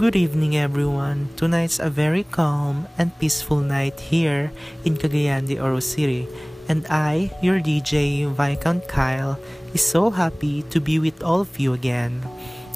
Good evening, everyone. Tonight's a very calm and peaceful night here in Cagayan de Oro City, and I, your DJ Viscount Kyle, is so happy to be with all of you again.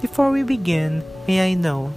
Before we begin, may I know,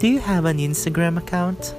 do you have an Instagram account?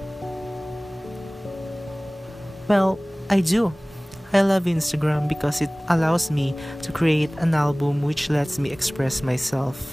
Well, I do. I love Instagram because it allows me to create an album which lets me express myself.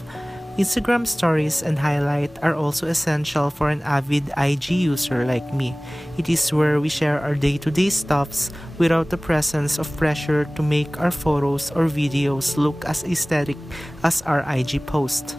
Instagram stories and highlight are also essential for an avid IG user like me. It is where we share our day-to-day stuffs without the presence of pressure to make our photos or videos look as aesthetic as our IG post.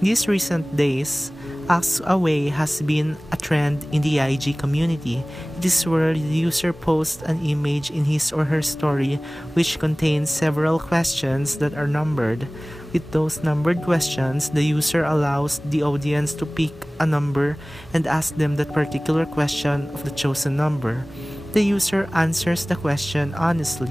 These recent days, Ask Away has been a trend in the IG community. It is where the user posts an image in his or her story which contains several questions that are numbered. With those numbered questions, the user allows the audience to pick a number and ask them that particular question of the chosen number. The user answers the question honestly.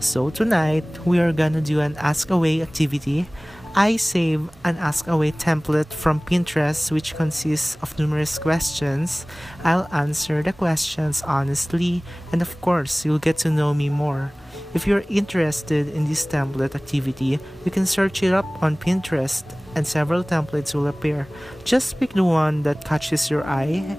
So tonight, we are gonna do an Ask Away activity I save an Ask Away template from Pinterest which consists of numerous questions. I'll answer the questions honestly, and of course, you'll get to know me more. If you're interested in this template activity, you can search it up on Pinterest and several templates will appear. Just pick the one that catches your eye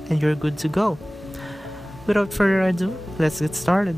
and you're good to go. Without further ado, let's get started.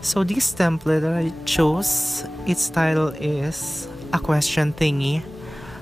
So this template that I chose, its title is a question thingy.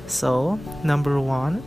So number one,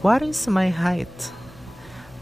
what is my height?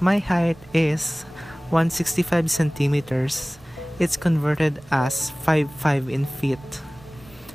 My height is 165 centimeters. It's converted as 5'5 in feet.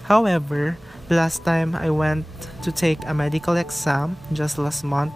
However, last time I went to take a medical exam just last month,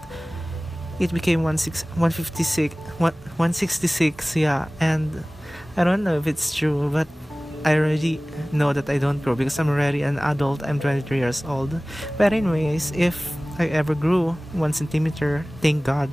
it became 156 166 yeah and I don't know if it's true, but I already know that I don't grow because I'm already an adult. I'm 23 years old. But anyways, if I ever grew one centimeter, thank God.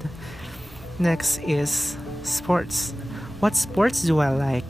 Next is sports. What sports do I like?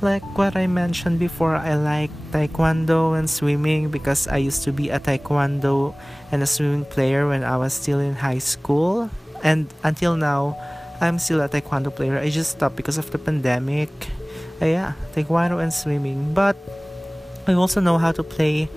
Like what I mentioned before, I like taekwondo and swimming because I used to be a taekwondo and a swimming player when I was still in high school. And until now, I'm still a taekwondo player. I just stopped because of the pandemic. Uh, yeah, taekwondo and swimming. But I also know how to play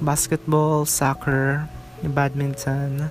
basketball, soccer, badminton.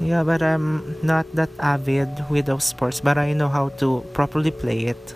Yeah, but I'm not that avid with those sports, but I know how to properly play it.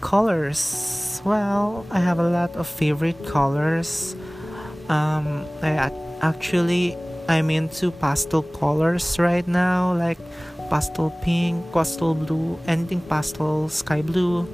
Colors. Well, I have a lot of favorite colors. Um, I actually I'm into pastel colors right now, like pastel pink, pastel blue, anything pastel, sky blue,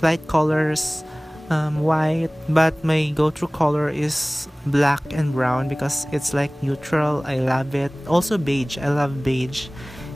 light colors, um, white. But my go-to color is black and brown because it's like neutral. I love it. Also beige. I love beige.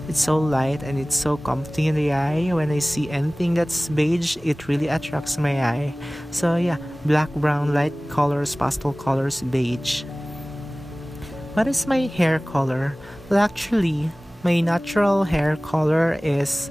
It's so light and it's so comfy in the eye. When I see anything that's beige, it really attracts my eye. So yeah, black, brown, light colors, pastel colors, beige. What is my hair color? Well, actually, my natural hair color is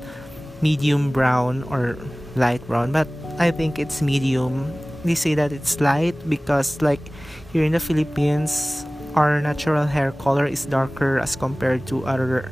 medium brown or light brown, but I think it's medium. They say that it's light because, like, here in the Philippines, our natural hair color is darker as compared to other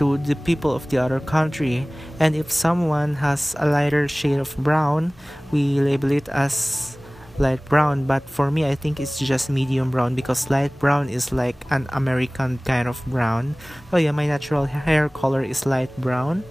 to the people of the other country. And if someone has a lighter shade of brown we label it as light brown. But for me i think it's just medium brown because light brown is like an american kind of brown. Oh yeah my natural hair color is light brown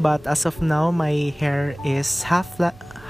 but as of now my hair is half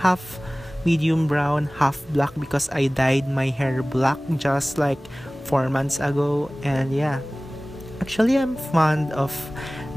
half medium brown half black because i dyed my hair black just like four months ago and yeah actually i'm fond of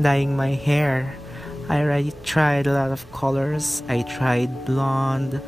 dyeing my hair i already tried a lot of colors i tried blonde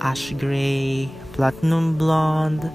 ash gray, platinum blonde.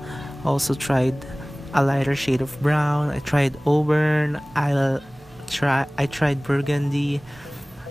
Also tried a lighter shade of brown. I tried auburn. I try I tried burgundy.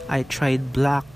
I tried black.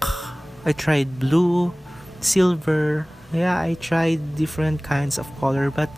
I tried blue, silver. Yeah, I tried different kinds of color, but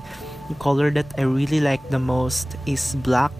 the color that I really like the most is black,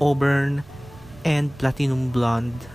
auburn, and platinum blonde.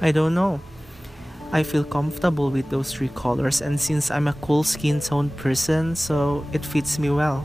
I don't know. I feel comfortable with those three colors and since I'm a cool skin tone person so it fits me well.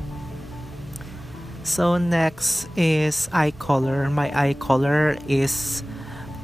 So next is eye color. My eye color is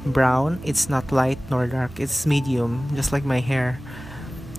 brown. It's not light nor dark. It's medium, just like my hair.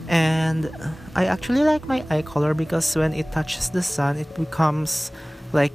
And I actually like my eye color because when it touches the sun, it becomes like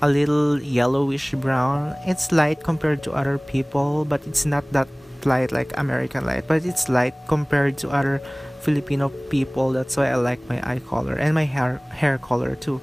a little yellowish brown. It's light compared to other people, but it's not that light like American light, but it's light compared to other Filipino people. That's why I like my eye color and my hair hair color too.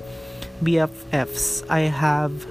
BFFs. I have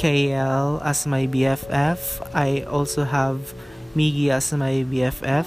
KL as my BFF. I also have Miggy as my BFF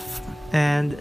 and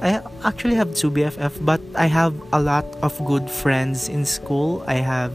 I actually have two BFF, but I have a lot of good friends in school. I have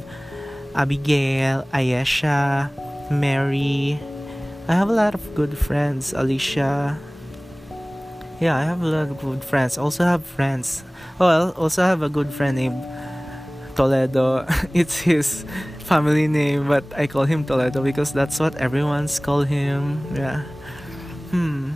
Abigail, Ayesha, Mary. I have a lot of good friends. Alicia. Yeah, I have a lot of good friends. Also have friends. I also have a good friend named Toledo. it's his family name, but I call him Toledo because that's what everyone's call him. Yeah. Hmm.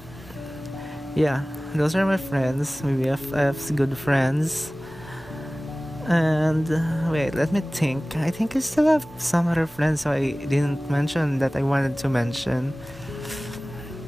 Yeah, those are my friends. Maybe I have good friends. And wait, let me think. I think I still have some other friends so I didn't mention that I wanted to mention.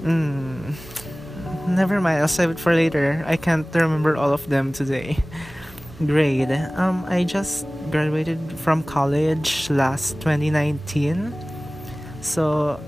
Hmm. Never mind, I'll save it for later. I can't remember all of them today. Grade. Um, I just graduated from college last 2019. So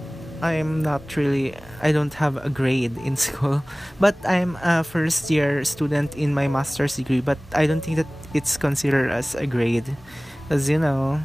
I'm not really I don't have a grade in school, but I'm a first year student in my master's degree. But I don't think that it's considered as a grade, as you know,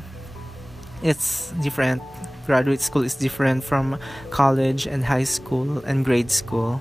it's different. Graduate school is different from college and high school and grade school.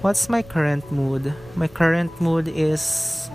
What's my current mood? My current mood is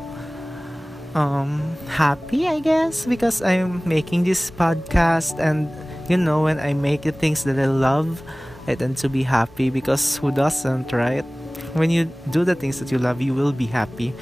um happy, I guess, because I'm making this podcast and you know when I make the things that I love I tend to be happy because who doesn't, right? When you do the things that you love, you will be happy.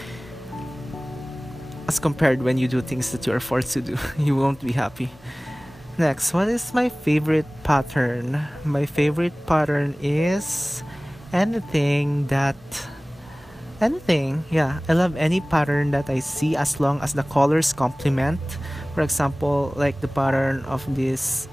As compared when you do things that you are forced to do, you won't be happy. Next, what is my favorite pattern? My favorite pattern is anything that anything. Yeah, I love any pattern that I see as long as the colors complement. For example, like the pattern of this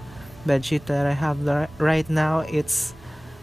bedsheet that I have right now it's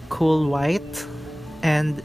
cool white and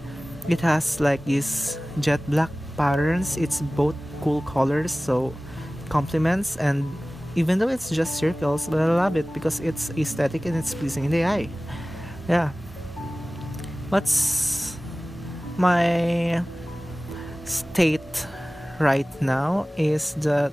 it has like these jet black patterns it's both cool colors so complements and even though it's just circles but I love it because it's aesthetic and it's pleasing in the eye yeah what's my state right now is that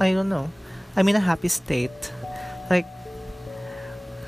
I don't know I'm in a happy state like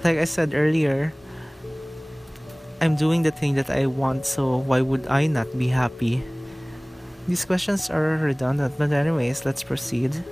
like I said earlier, I'm doing the thing that I want, so why would I not be happy? These questions are redundant, but, anyways, let's proceed.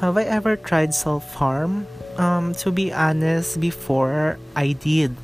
Have I ever tried self harm? Um, to be honest, before I did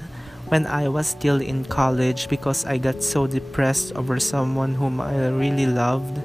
when I was still in college because I got so depressed over someone whom I really loved.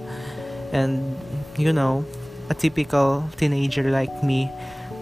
And, you know, a typical teenager like me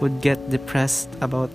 would get depressed about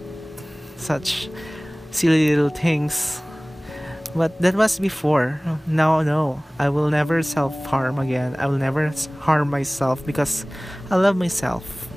such silly little things. But that was before. Now, no. I will never self harm again. I will never harm myself because I love myself.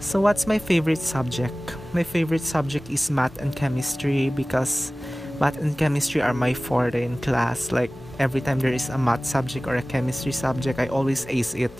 So, what's my favorite subject? My favorite subject is math and chemistry because math and chemistry are my forte in class. Like, every time there is a math subject or a chemistry subject, I always ace it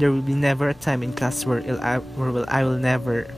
there will be never a time in class where, I, where will, I will never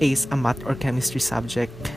ace a math or chemistry subject.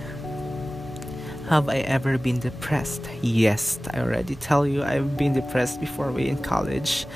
Have I ever been depressed? Yes, I already tell you I've been depressed before we in college.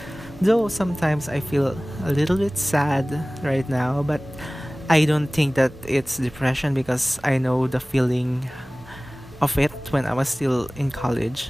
Though sometimes I feel a little bit sad right now, but I don't think that it's depression because I know the feeling of it when I was still in college.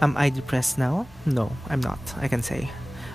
Am I depressed now? No, I'm not, I can say.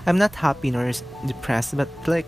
I'm not happy nor depressed, but like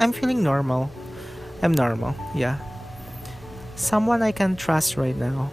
I'm feeling normal. I'm normal, yeah. Someone I can trust right now.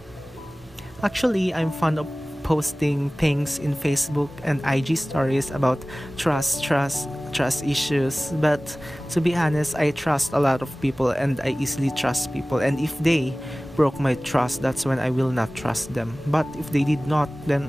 Actually, I'm fond of posting things in Facebook and IG stories about trust, trust, trust issues. But to be honest, I trust a lot of people and I easily trust people. And if they broke my trust, that's when I will not trust them. But if they did not, then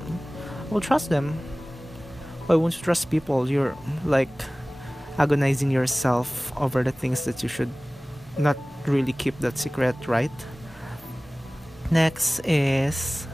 I will trust them why won't you trust people you're like agonizing yourself over the things that you should not really keep that secret, right? Next is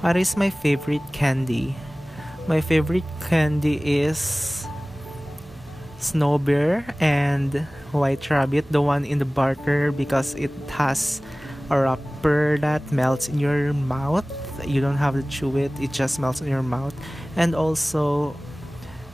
what is my favorite candy? My favorite candy is Snow Bear and White Rabbit, the one in the barter because it has a wrapper that melts in your mouth. You don't have to chew it, it just melts in your mouth. And also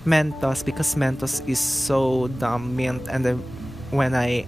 Mentos because Mentos is so damn mint and then when I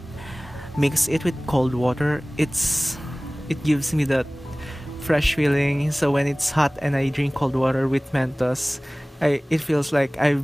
mix it with cold water it's it gives me that fresh feeling so when it's hot and I drink cold water with Mentos I it feels like I've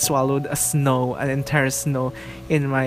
swallowed a snow an entire snow in my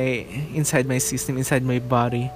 inside my system inside my body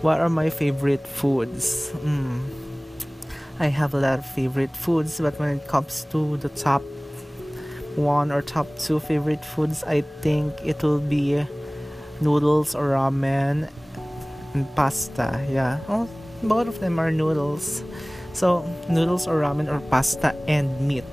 what are my favorite foods mm. I have a lot of favorite foods but when it comes to the top one or top two favorite foods, I think it will be noodles or ramen and pasta. Yeah, well, both of them are noodles. So, noodles or ramen or pasta and meat.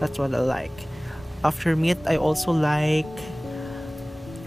That's what I like. After meat, I also like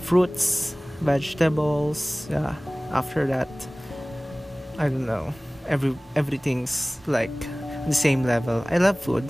fruits, vegetables. Yeah, after that, I don't know. Every everything's like the same level. I love food.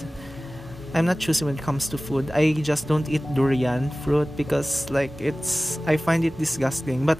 I'm not choosy when it comes to food. I just don't eat durian fruit because like it's I find it disgusting. But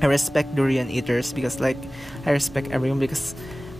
I respect durian eaters because like I respect everyone because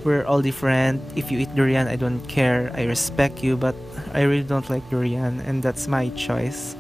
we're all different. If you eat durian, I don't care. I respect you, but I really don't like durian and that's my choice.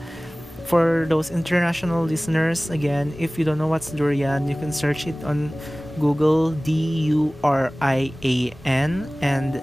For those international listeners, again, if you don't know what's durian, you can search it on Google D U R I A N and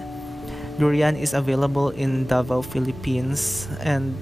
Durian is available in Davao, Philippines, and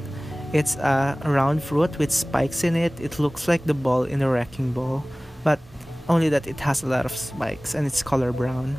it's a round fruit with spikes in it. It looks like the ball in a wrecking ball, but only that it has a lot of spikes and it's color brown.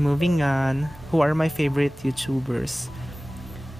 Moving on, who are my favorite YouTubers?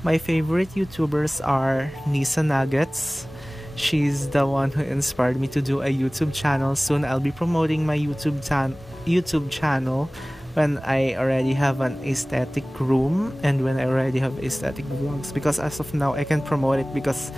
My favorite YouTubers are Nisa Nuggets. She's the one who inspired me to do a YouTube channel. Soon I'll be promoting my YouTube tan- YouTube channel when I already have an aesthetic room and when I already have aesthetic vlogs because as of now I can promote it because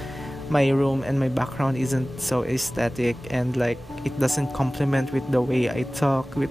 my room and my background isn't so aesthetic and like it doesn't complement with the way I talk with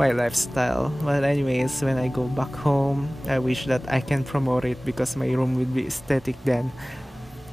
my lifestyle. But anyways, when I go back home, I wish that I can promote it because my room would be aesthetic then.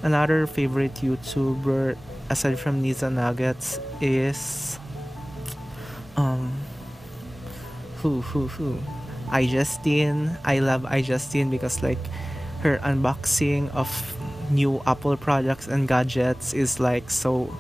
Another favorite YouTuber aside from Nisa Nuggets is um who who who iJustine I love iJustine because like her unboxing of new Apple products and gadgets is like so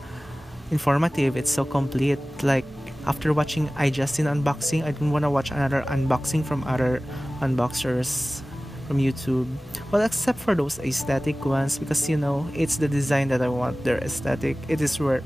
informative it's so complete like after watching iJustine unboxing I don't want to watch another unboxing from other unboxers from YouTube. Well except for those aesthetic ones because you know it's the design that I want their aesthetic. It is where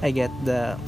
I get the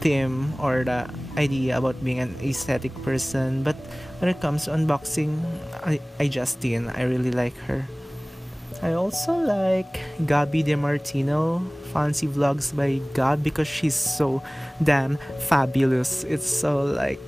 theme or the idea about being an aesthetic person. But when it comes to unboxing I, iJustine I really like her. I also like Gabi DeMartino fancy vlogs by God because she's so damn fabulous. It's so like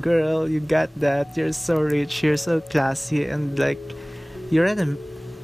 girl you got that. You're so rich. You're so classy and like you're at a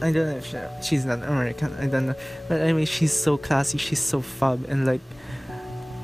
I don't know if she, she's not American I don't know. But I mean she's so classy. She's so fab and like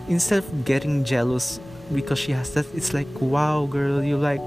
instead of getting jealous because she has that it's like wow girl you like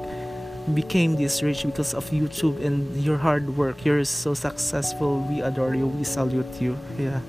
became this rich because of youtube and your hard work. You're so successful. We adore you. We salute you. Yeah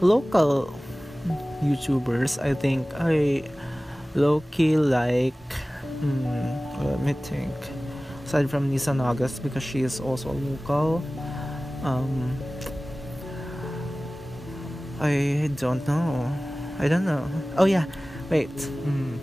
local youtubers i think i low-key like hmm, let me think aside from Nisa Nuggets because she is also local um I don't know I don't know. Oh yeah, wait. Hmm.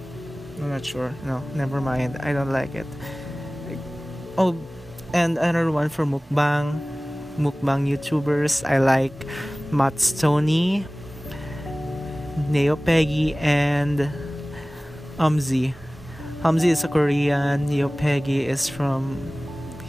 I'm not sure. No, never mind. I don't like it. Oh, and another one for mukbang, mukbang YouTubers. I like Matt Stonie, Neo Peggy, and Umzi. Umzi is a Korean. Neo Peggy is from.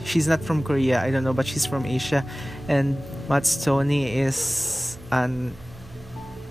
She's not from Korea. I don't know, but she's from Asia, and Matt Stonie is an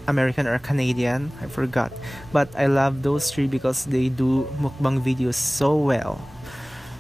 American or Canadian, I forgot. But I love those three because they do mukbang videos so well.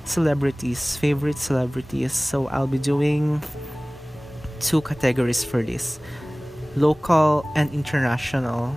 Celebrities, favorite celebrities. So I'll be doing two categories for this. Local and international.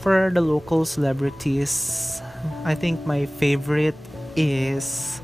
For the local celebrities, I think my favorite is.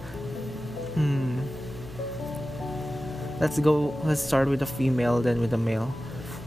Hmm. Let's go. Let's start with the female, then with the male.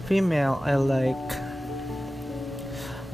Female, I like.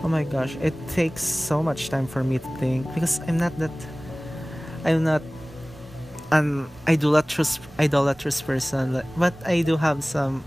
Oh my gosh, it takes so much time for me to think because I'm not that. I'm not an idolatrous idolatrous person, but I do have some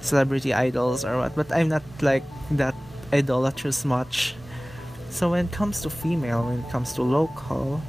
celebrity idols or what. But I'm not like that idolatrous much. So when it comes to female, when it comes to local,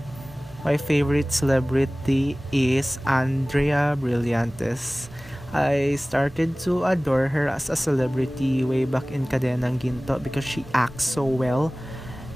my favorite celebrity is Andrea Brillantes. I started to adore her as a celebrity way back in Kadenang Ginto because she acts so well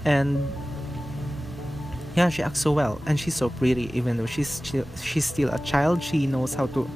and yeah, she acts so well and she's so pretty even though she's she's still a child, she knows how to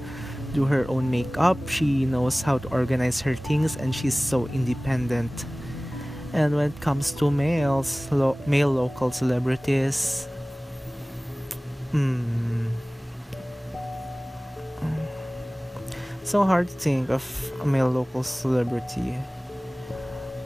do her own makeup, she knows how to organize her things and she's so independent. And when it comes to males, lo- male local celebrities, hmm, so hard to think of a male local celebrity.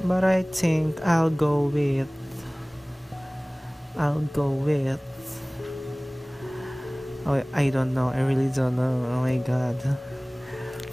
But I think I'll go with. I'll go with. Oh, I don't know. I really don't know. Oh my god.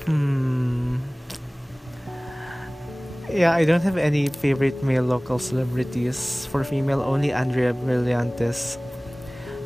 Hmm yeah, I don't have any favorite male local celebrities. For female, only Andrea Brillantes.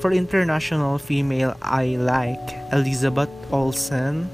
For international female, I like Elizabeth Olsen.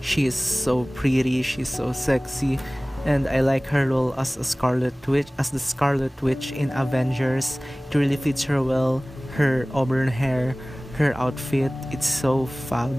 She is so pretty, she's so sexy, and I like her role as a Scarlet Witch, as the Scarlet Witch in Avengers. It really fits her well. Her auburn hair, her outfit, it's so fab.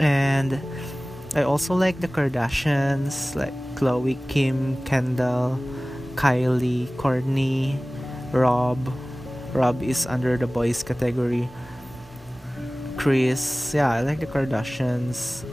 And I also like the Kardashians, like Khloe, Kim, Kendall, Kylie, Kourtney, Rob. Rob is under the boys category. chris yeah, I like the Kardashians.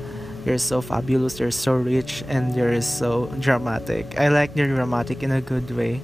They're so fabulous, they're so rich, and they're so dramatic. I like their dramatic in a good way.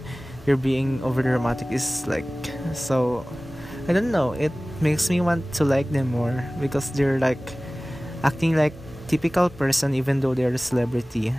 Their being over dramatic is like so. I don't know. It makes me want to like them more because they're like acting like typical person even though they're a celebrity.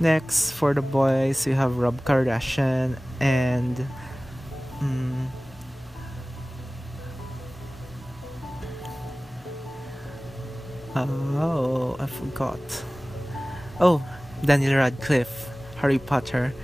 Next, for the boys, we have Rob Kardashian and. Um, oh, I forgot. Oh, Daniel Radcliffe, Harry Potter,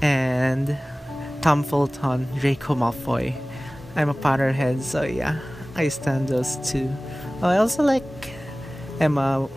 and Tom Felton, Draco Malfoy. I'm a Potterhead, so yeah, I stand those two. Oh, I also like Emma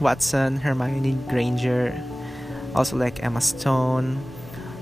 Watson, Hermione Granger, also like Emma Stone.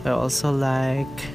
I also like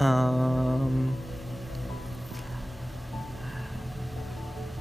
um,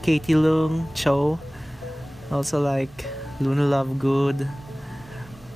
Katie Leung Cho. Also like Luna Lovegood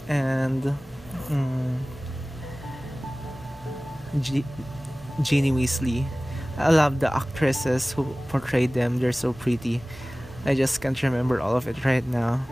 and um, G- Ginny Weasley. I love the actresses who portrayed them. They're so pretty. I just can't remember all of it right now.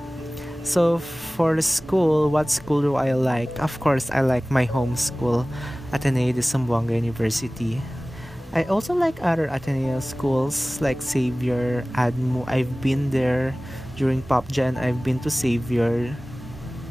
So for the school, what school do I like? Of course, I like my home school, Ateneo de Zamboanga University. I also like other Ateneo schools like Xavier, ADMU. I've been there during PopGen. I've been to Xavier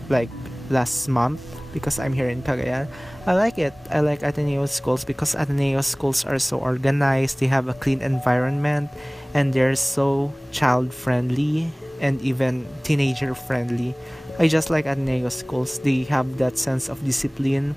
like last month because I'm here in Cagayan. I like it. I like Ateneo schools because Ateneo schools are so organized. They have a clean environment and they're so child friendly and even teenager friendly. I just like Ateneo schools. They have that sense of discipline.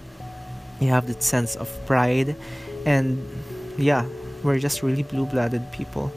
They have that sense of pride, and yeah, we're just really blue-blooded people.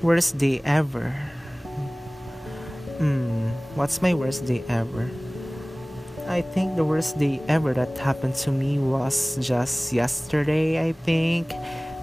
Worst day ever. Hmm, what's my worst day ever? I think the worst day ever that happened to me was just yesterday, I think.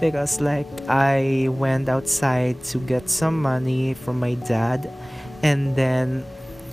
Because like I went outside to get some money from my dad. And then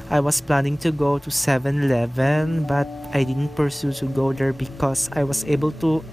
I was planning to go to 7-Eleven but I didn't pursue to go there because I was able to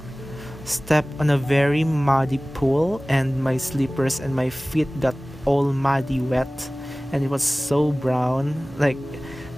step on a very muddy pool and my slippers and my feet got all muddy wet. And it was so brown. Like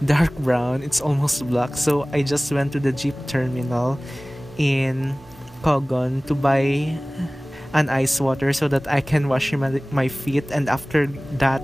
dark brown. It's almost black. So I just went to the jeep terminal in Cogon to buy an ice water so that I can wash my, my feet. And after that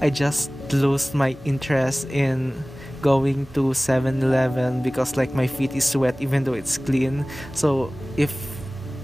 I just lost my interest in going to 7-Eleven because like my feet is wet even though it's clean. So if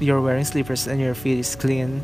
you're wearing slippers and your feet is clean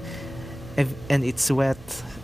if, and it's wet,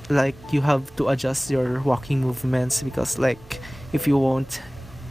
like you have to adjust your walking movements because like if you won't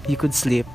you could sleep.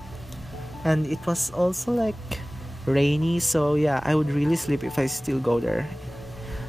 And it was also like rainy, so yeah, I would really sleep if I still go there.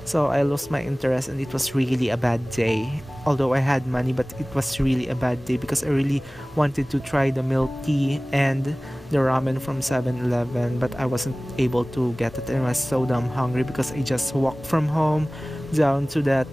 So I lost my interest and it was really a bad day. Although I had money, but it was really a bad day because I really wanted to try the milk tea and the ramen from 7-Eleven, but I wasn't able to get it and I was so damn hungry because I just walked from home down to that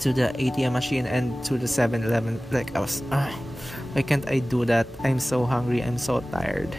to the ATM machine and to the 7-Eleven. Like I was, ah, why can't I do that? I'm so hungry. I'm so tired.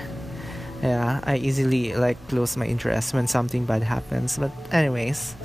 Yeah, I easily like lose my interest when something bad happens. But anyways,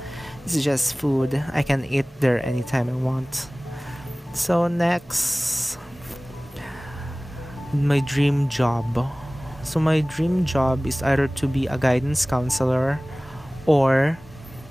it's just food. I can eat there anytime I want. So next my dream job. So my dream job is either to be a guidance counselor or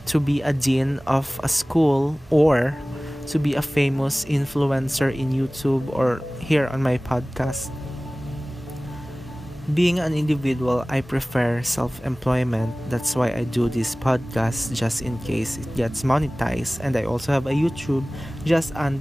to be a dean of a school or to be a famous influencer in YouTube or here on my podcast being an individual, I prefer self employment. That's why I do this podcast just in case it gets monetized. And I also have a YouTube just on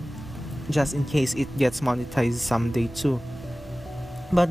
just in case it gets monetized someday too. But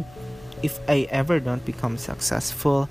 if I ever don't become successful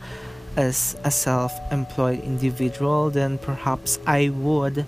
as a self employed individual, then perhaps I would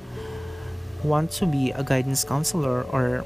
want to be a guidance counselor or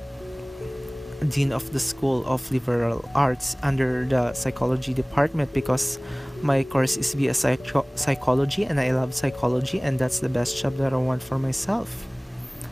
dean of the School of Liberal Arts under the psychology department because my course is via psycho- psychology and I love psychology and that's the best job that I want for myself.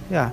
Yeah.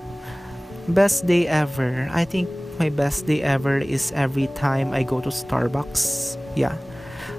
Best day ever. I think my best day ever is every time I go to Starbucks. Yeah.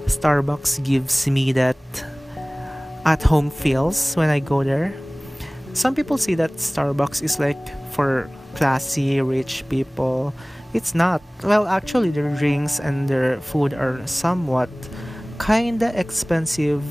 Starbucks gives me that at home feels when I go there. Some people say that Starbucks is like for classy, rich people. It's not. Well, actually, their drinks and their food are somewhat kinda expensive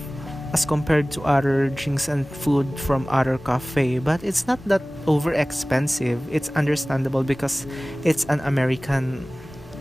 as compared to other drinks and food from other cafe but it's not that over expensive it's understandable because it's an american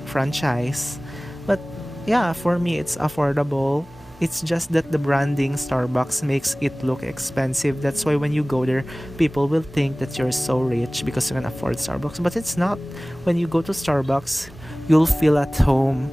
franchise. But yeah for me it's affordable it's just that the branding Starbucks makes it look expensive. That's why when you go there, people will think that you're so rich because you can afford Starbucks. But it's not. When you go to Starbucks, you'll feel at home.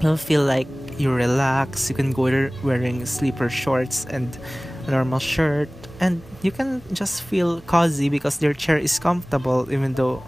You'll feel like you relax. You can go there wearing sleeper shorts and a normal shirt. And you can just feel cozy because their chair is comfortable even though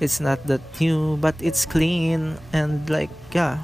it's not that new, but it's clean and like yeah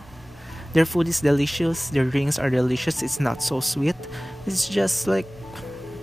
their food is delicious, their drinks are delicious, it's not so sweet. It's just like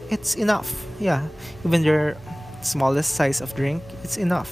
it's enough. Yeah. Even their smallest size of drink, it's enough.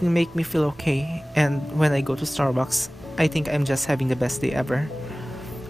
It make me feel okay. And when I go to Starbucks, I think I'm just having the best day ever.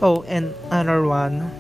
Oh, and another one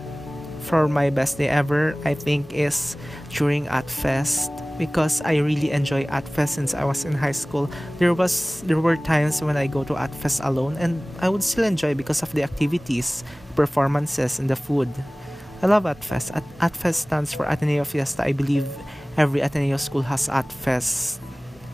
for my best day ever, I think is during AtFest because I really enjoy AtFest since I was in high school. There was there were times when I go to AtFest alone and I would still enjoy because of the activities, performances and the food. I love AtFest. At AtFest stands for Ateneo Fiesta. I believe every Ateneo school has AtFest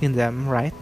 in them, right?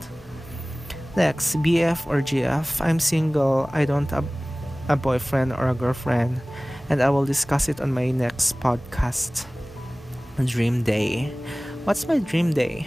Next, BF or GF. I'm single. I don't have a boyfriend or a girlfriend, and I will discuss it on my next podcast. Dream Day. What's my dream day?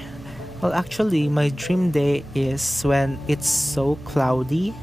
Well, actually, my dream day is when it's so cloudy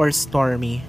or stormy.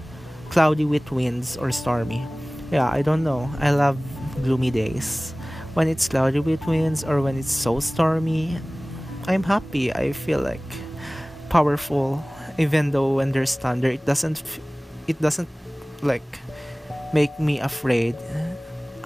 Cloudy with winds or stormy. Yeah, I don't know. I love gloomy days. When it's cloudy with winds or when it's so stormy, I'm happy. I feel like powerful even though when there's thunder it doesn't it doesn't like make me afraid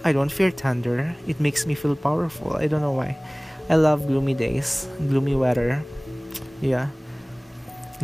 i don't fear thunder it makes me feel powerful i don't know why I love gloomy days, gloomy weather. Yeah.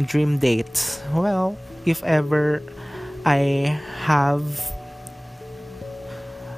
Dream date. Well, if ever I have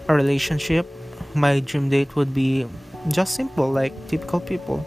a relationship, my dream date would be just simple, like typical people.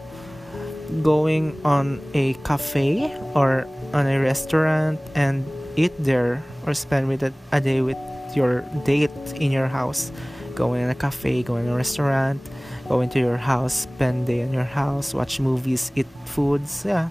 Going on a cafe or on a restaurant and eat there or spend with a, a day with your date in your house. Going in a cafe, going in a restaurant, go into your house, spend day in your house, watch movies, eat foods. Yeah,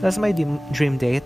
That's my dream date.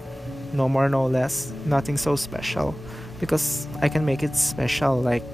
No more, no less. Nothing so special. Because I can make it special, like,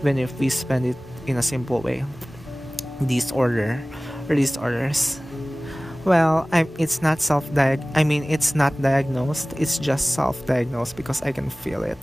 even if we spend it in a simple way. This order, or these orders. Well, I, it's not self diag. I mean, it's not diagnosed. It's just self diagnosed because I can feel it.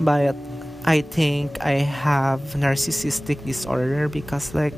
But I think I have narcissistic disorder because, like,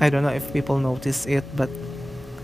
I don't know if people notice it, but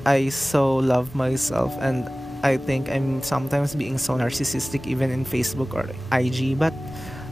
I so love myself and I think I'm sometimes being so narcissistic even in Facebook or IG, but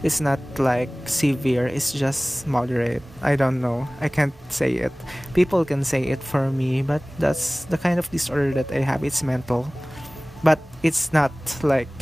it's not like severe, it's just moderate. I don't know. I can't say it. People can say it for me, but that's the kind of disorder that I have. It's mental. But it's not like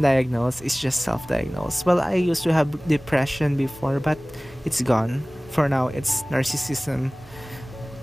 diagnosed, it's just self diagnosed. Well, I used to have depression before, but it's gone. For now, it's narcissism.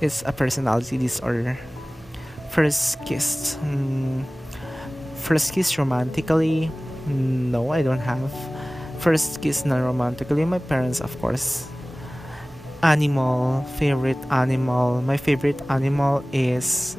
It's a personality disorder. First kiss. Mm, first kiss romantically? No, I don't have. First kiss non romantically? My parents, of course. Animal, favorite animal. My favorite animal is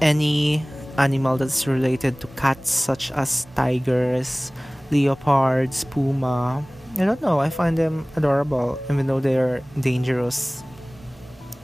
any animal that's related to cats, such as tigers, leopards, puma. I don't know, I find them adorable, even though they're dangerous.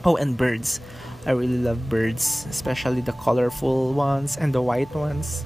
Oh, and birds. I really love birds, especially the colorful ones and the white ones.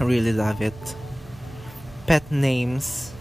I really love it. Pet names.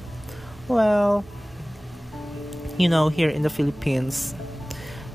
Well, you know, here in the Philippines,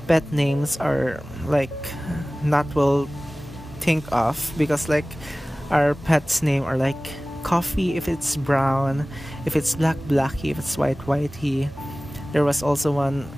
pet names are like not well think of because like our pet's name are like coffee if it's brown, if it's black blacky, if it's white whitey. There was also one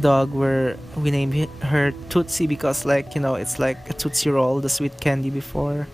dog where we named her Tootsie because like you know it's like a Tootsie Roll, the sweet candy before.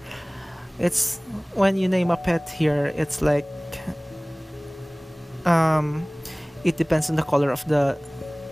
It's when you name a pet here, it's like um, it depends on the color of the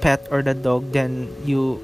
pet or the dog. Then you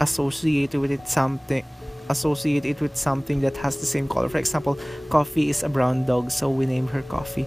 associate with it something associate it with something that has the same color. For example, Coffee is a brown dog, so we name her Coffee.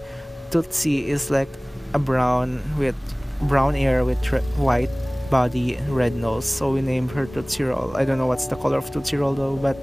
Tootsie is like a brown with brown hair with white body red nose. So we named her Tootsie I don't know what's the color of Tootsie though but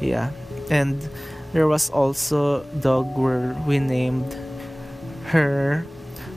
yeah. And there was also dog where we named her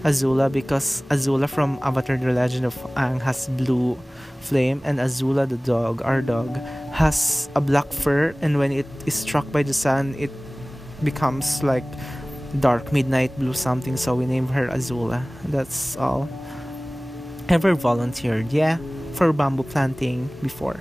Azula because Azula from Avatar The Legend of Aang has blue flame and Azula the dog our dog has a black fur. And when it is struck by the sun it becomes like dark midnight blue something. So we named her Azula. That's all ever volunteered. Yeah, for bamboo planting before.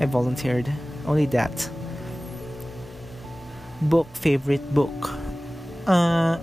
I volunteered. Only that. Book favorite book. Uh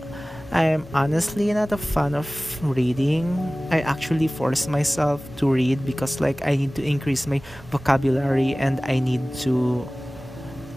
I'm honestly not a fan of reading. I actually force myself to read because like I need to increase my vocabulary and I need to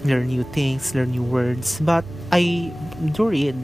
learn new things, learn new words. But I do read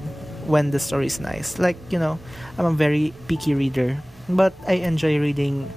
when the story is nice. Like, you know, I'm a very picky reader but I enjoy reading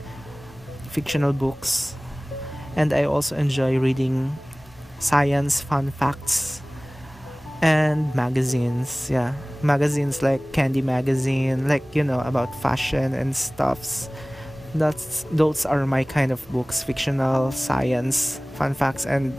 fictional books. And I also enjoy reading science fun facts and magazines. Yeah magazines like candy magazine like you know about fashion and stuffs. That's those are my kind of books fictional science fun facts and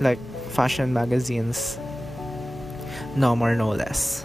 like fashion magazines. No more no less.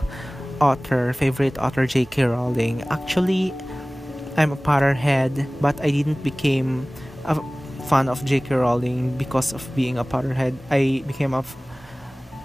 Author favorite author j.k rowling. Actually I'm a Potterhead, but I didn't become a fan of J.K. Rowling because of being a Potterhead. I became a f-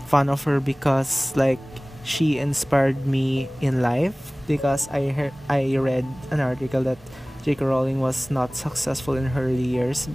fan of her because like she inspired me in life because I heard I read an article that J.K. Rowling was not successful in her early years.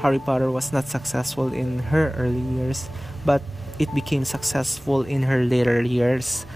Harry Potter was not successful in her early years, but it became successful in her later years,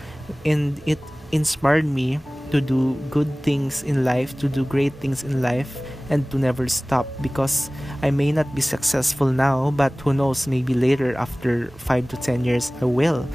and it inspired me to do good things in life, to do great things in life, and to never stop because I may not be successful now, but who knows, maybe later after 5 to 10 years, I will.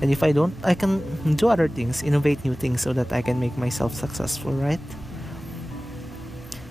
And if I don't, I can do other things, innovate new things so that I can make myself successful, right?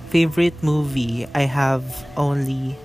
Favorite movie? I have only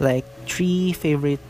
like three favorite.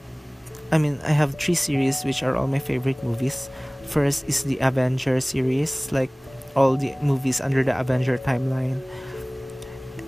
I mean, I have three series which are all my favorite movies. First is the Avenger series, like all the movies under the Avenger timeline.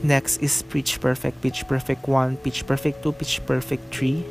Next is Pitch Perfect, Pitch Perfect 1, Pitch Perfect 2, Pitch Perfect 3.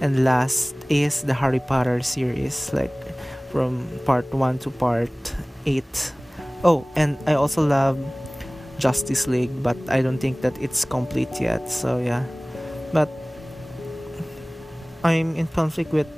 And last is the Harry Potter series, like from part 1 to part 8. Oh, and I also love Justice League, but I don't think that it's complete yet. So yeah. But I'm in conflict with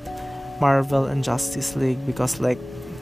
Marvel and Justice League because like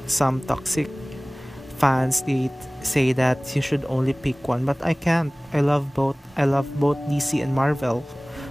some toxic fans they say that you should only pick one, but I can't. I love both. I love both DC and Marvel.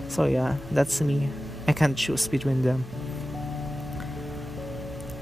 So yeah, that's me. I can't choose between them.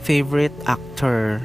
Favorite actor.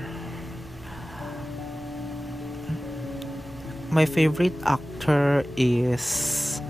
My favorite actor is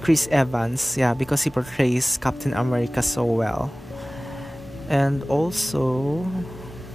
Chris Evans, yeah, because he portrays Captain America so well. And also,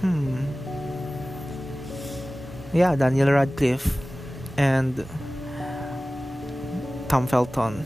hmm, yeah, Daniel Radcliffe and Tom Felton.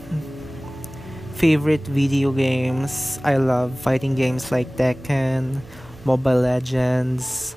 Favorite video games? I love fighting games like Tekken, Mobile Legends.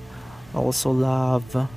Also love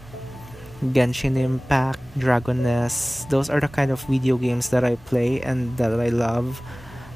Genshin Impact, Dragon Nest. Those are the kind of video games that I play and that I love.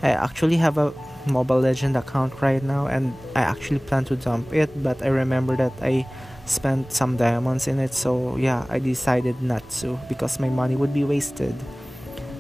I actually have a Mobile Legend account right now and I actually plan to dump it, but I remember that I spent some diamonds in it, so yeah, I decided not to because my money would be wasted.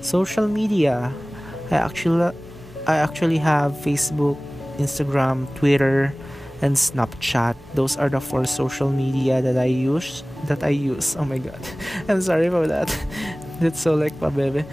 Social media. I actually I actually have Facebook, Instagram, Twitter, and Snapchat. Those are the four social media that I use. That I use. Oh my god. I'm sorry for that. That's so like pa baby.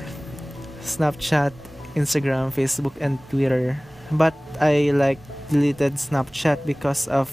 Snapchat, Instagram, Facebook, and Twitter. But I like deleted Snapchat because of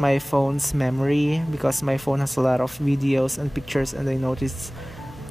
my phone's memory because my phone has a lot of videos and pictures and I noticed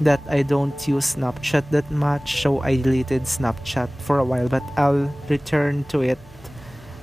that I don't use Snapchat that much so I deleted Snapchat for a while but I'll return to it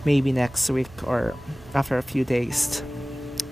maybe next week or after a few days.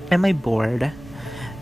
Am I bored?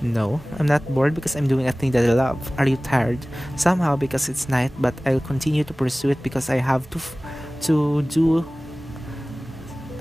No, I'm not bored because I'm doing a thing that I love. Are you tired? Somehow because it's night, but I'll continue to pursue it because I have to f- to do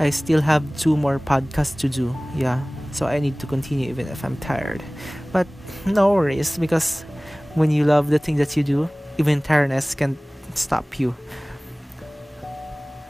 I still have two more podcasts to do. Yeah. So I need to continue even if I'm tired. But no worries because when you love the thing that you do, even tiredness can stop you.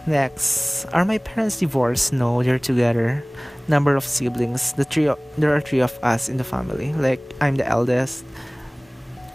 Next, are my parents divorced? No, they're together. Number of siblings. The three. there are three of us in the family. Like I'm the eldest,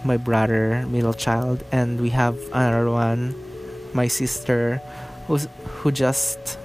my brother, middle child, and we have another one, my sister, who's who just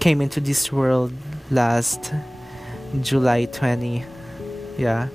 came into this world last July 20. Yeah,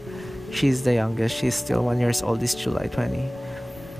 she's the youngest. She's still one years old. This July 20.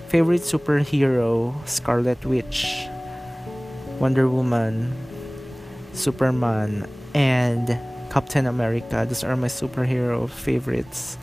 Favorite superhero: Scarlet Witch. Wonder Woman, Superman, and Captain America. Those are my superhero favorites.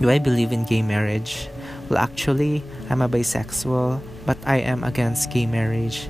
Do I believe in gay marriage? Well, actually, I'm a bisexual, but I am against gay marriage.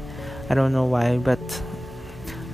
I don't know why, but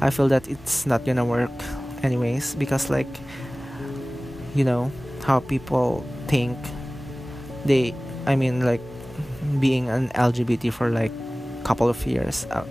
I feel that it's not gonna work anyways because, like, you know, how people think they, I mean, like, being an LGBT for like couple of years. Uh,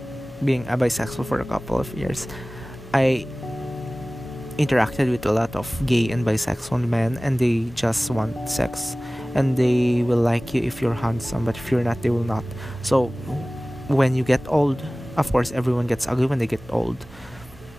being a bisexual for a couple of years, I interacted with a lot of gay and bisexual men, and they just want sex, and they will like you if you're handsome, but if you're not, they will not. So, when you get old, of course, everyone gets ugly when they get old.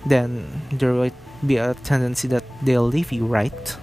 Then there will be a tendency that they'll leave you, right?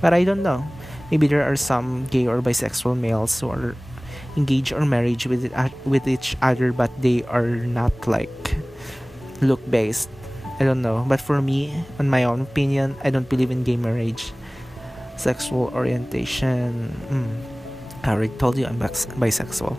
But I don't know. Maybe there are some gay or bisexual males who are engaged or marriage with it, uh, with each other but they are not like look based i don't know but for me in my own opinion i don't believe in gay marriage sexual orientation mm, i already told you i'm bisexual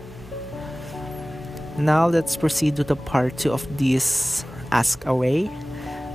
now let's proceed to the part two of this ask away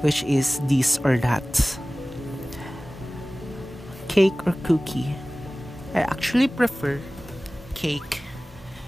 which is this or that cake or cookie i actually prefer cake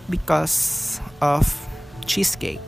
because of cheesecake.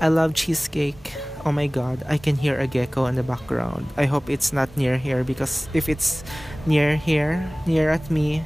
I love cheesecake. Oh my god, I can hear a gecko in the background. I hope it's not near here because if it's near here, near at me,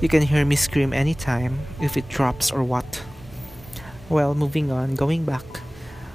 you can hear me scream anytime if it drops or what. Well, moving on, going back.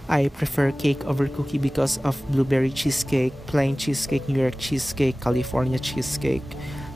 I prefer cake over cookie because of blueberry cheesecake, plain cheesecake, New York cheesecake, California cheesecake.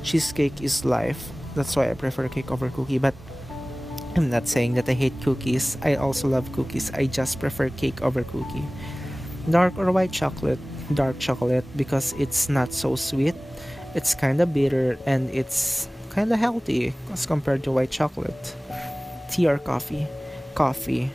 Cheesecake is life. That's why I prefer cake over cookie. But I'm not saying that I hate cookies. I also love cookies. I just prefer cake over cookie. Dark or white chocolate? Dark chocolate because it's not so sweet. It's kind of bitter and it's kind of healthy as compared to white chocolate. Tea or coffee? Coffee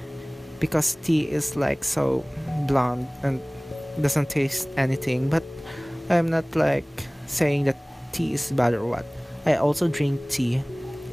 because tea is like so bland and doesn't taste anything. But I'm not like saying that tea is bad or what. I also drink tea.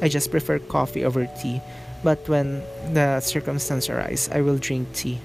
I just prefer coffee over tea but when the circumstance arise, I will drink tea.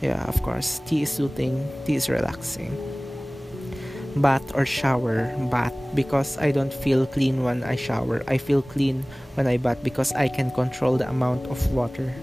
Yeah, of course. Tea is soothing, tea is relaxing. Bath or shower? Bath because I don't feel clean when I shower. I feel clean when I bath because I can control the amount of water.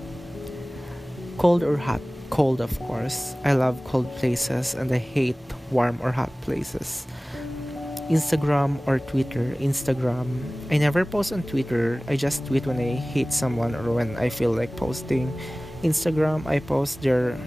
Cold or hot? Cold, of course. I love cold places and I hate warm or hot places. Instagram or Twitter. Instagram. I never post on Twitter. I just tweet when I hate someone or when I feel like posting. Instagram, I post there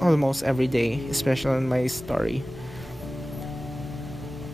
almost every day, especially on my story.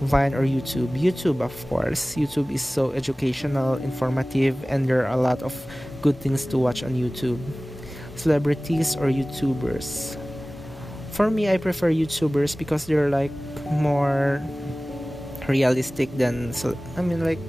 Vine or YouTube? YouTube, of course. YouTube is so educational, informative, and there are a lot of good things to watch on YouTube. Celebrities or YouTubers? For me, I prefer YouTubers because they're like more realistic than I mean like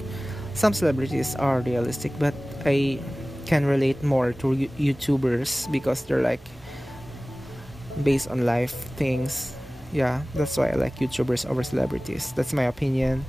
some celebrities are realistic but I can relate more to YouTubers because they're like based on life things yeah that's why I like YouTubers over celebrities that's my opinion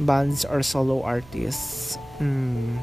bands or solo artists mm.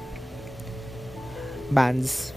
bands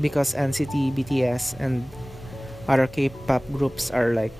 because NCT BTS and other K-pop groups are like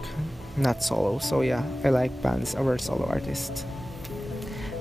not solo. So yeah, I like bands over solo artists.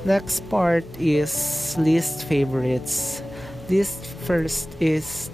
Next part is least favorites. Least first is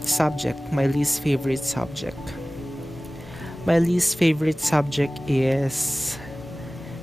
subject, my least favorite subject. My least favorite subject is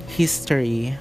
history.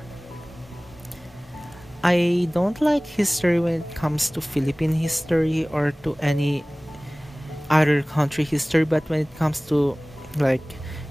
I don't like history when it comes to Philippine history or to any other country history, but when it comes to like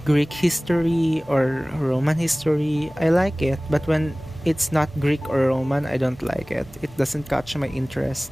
Greek history or Roman history, I like it. But when it's not Greek or Roman, I don't like it. It doesn't catch my interest.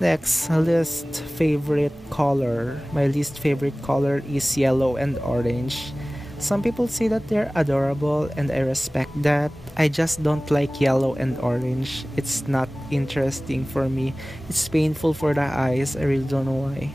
Next, least favorite color. My least favorite color is yellow and orange. Some people say that they're adorable and I respect that. I just don't like yellow and orange. It's not interesting for me. It's painful for the eyes. I really don't know why.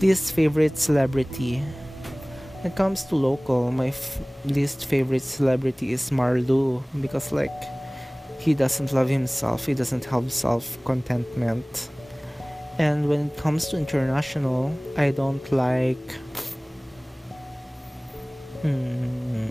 Least favorite celebrity. When it comes to local, my f- least favorite celebrity is Marlou because like he doesn't love himself, he doesn't have self contentment. And when it comes to international, I don't like. Hmm.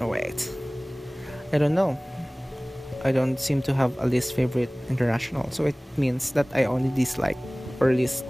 Wait. I don't know. I don't seem to have a least favorite international, so it means that I only dislike or least.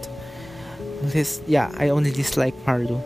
List, yeah, I only dislike Marlou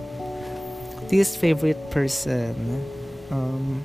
least favorite person um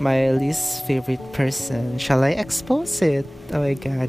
my least favorite person. Shall i expose it? Oh my god.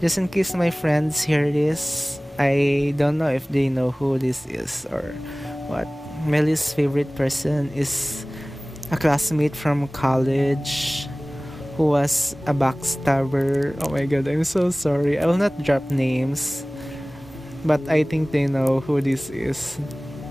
Just in case my friends hear this i don't know if they know who this is or what. My least favorite person is a classmate from college who was a backstabber. Oh my god i'm so sorry. I will not drop names but i think they know who this is.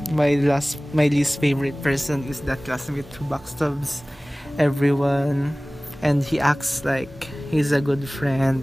My last my least favorite person is that classmate who backstabs everyone and he acts like he's a good friend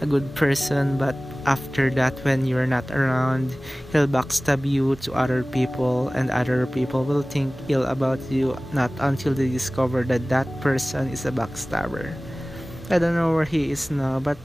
a good person but after that when you're not around he'll backstab you to other people and other people will think ill about you not until they discover that that person is a backstabber i don't know where he is now but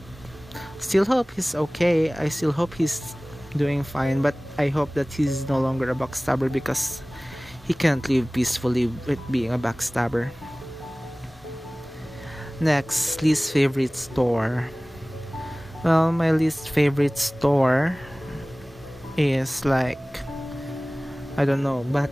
still hope he's okay i still hope he's doing fine, but I hope that he's no longer a backstabber because he can't live peacefully with being a backstabber. Next, least favorite store. Well, my least favorite store is like I don't know, but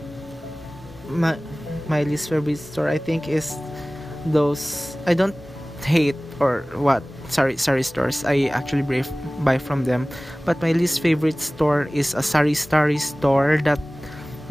my my least favorite store I think is those I don't hate or what sorry sorry stores I actually buy from them but my least favorite store is a Sari Starry store that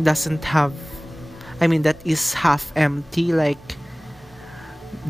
doesn't have I mean that is half empty like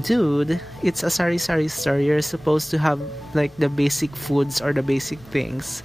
dude, it's a sari sari store. You're supposed to have like the basic foods or the basic things,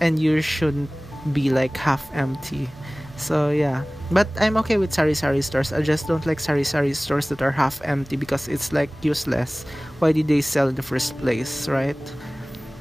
and you shouldn't be like half empty. So yeah, but I'm okay with sari sari stores. I just don't like sari sari stores that are half empty because it's like useless. Why did they sell in the first place, right?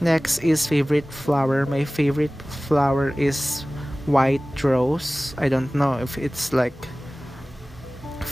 Next is favorite flower. My favorite flower is white rose. I don't know if it's like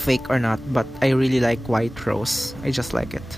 fake or not, but I really like white rose. I just like it.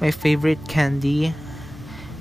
My favorite candy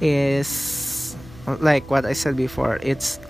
is like what I said before. It's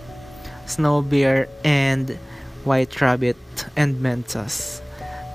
snow bear and white rabbit and mentos.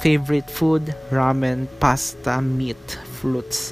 Favorite food ramen, pasta, meat, fruits.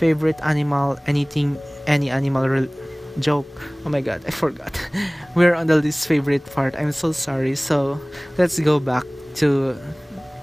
Favorite animal anything any animal re- joke. Oh my god, I forgot. We're on the least favorite part. I'm so sorry. So let's go back to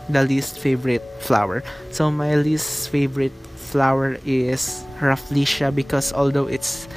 the least favorite flower. So my least favorite flower is Rafflesia because although it's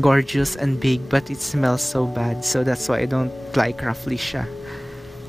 gorgeous and big, but it smells so bad. So that's why I don't like Rafflesia.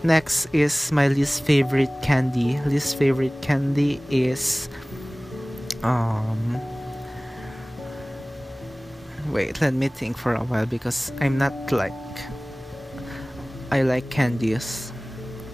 Next is my least favorite candy. Least favorite candy is um wait, let me think for a while because I'm not like I like candies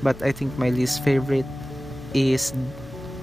but I think my least favorite is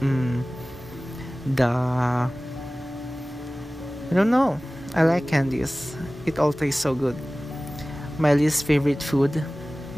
mm, the I don't know. I like candies. It all tastes so good. My least favorite food,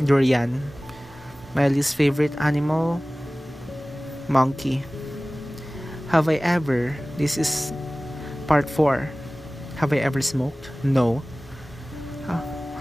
durian. My least favorite animal, monkey. Have I ever? This is part four. Have I ever smoked? No.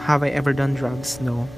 Have I ever done drugs? No.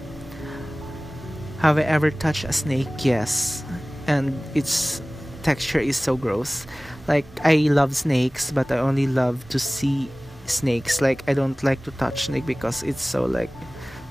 Have I ever touched a snake? Yes. And its texture is so gross. Like, I love snakes, but I only love to see snakes. Like, I don't like to touch snake because it's so, like,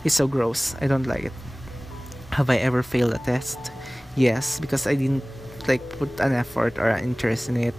it's so gross. I don't like it. Have I ever failed a test? Yes, because I didn't, like, put an effort or an interest in it.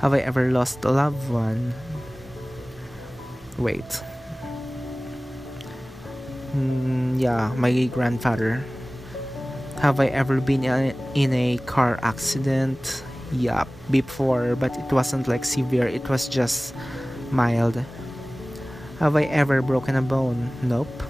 Have I ever lost a loved one? Wait. Mm, yeah, my grandfather have I ever been in a car accident? Yeah, before, but it wasn't like severe, it was just mild. Have I ever broken a bone? Nope.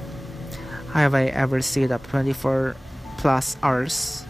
Have I ever stayed up 24 plus hours?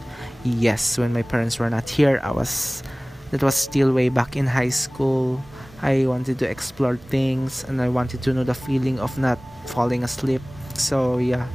Yes, when my parents were not here, I was that was still way back in high school. I wanted to explore things and I wanted to know the feeling of not falling asleep. So yeah,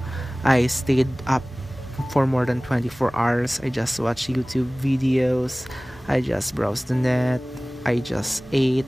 I stayed up for more than 24 hours. I just watched YouTube videos, I just browsed the net, I just ate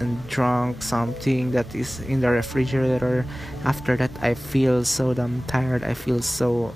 and drank something that is in the refrigerator. After that, I feel so damn tired, I feel so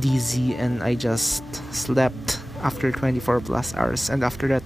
dizzy, and I just slept after 24 plus hours. And after that,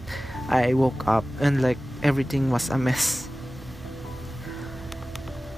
I woke up and like everything was a mess.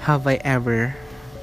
Have I ever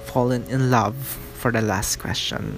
fallen in love? For the last question.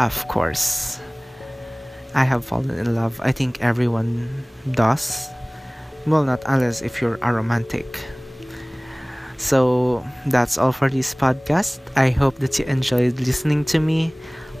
Of course. I have fallen in love. I think everyone does. Well, not unless if you're aromantic. So that's all for this podcast. I hope that you enjoyed listening to me.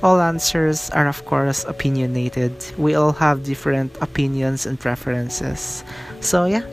All answers are, of course, opinionated. We all have different opinions and preferences. So, yeah,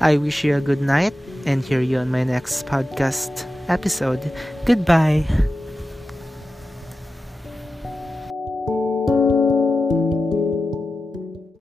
I wish you a good night and hear you on my next podcast episode. Goodbye.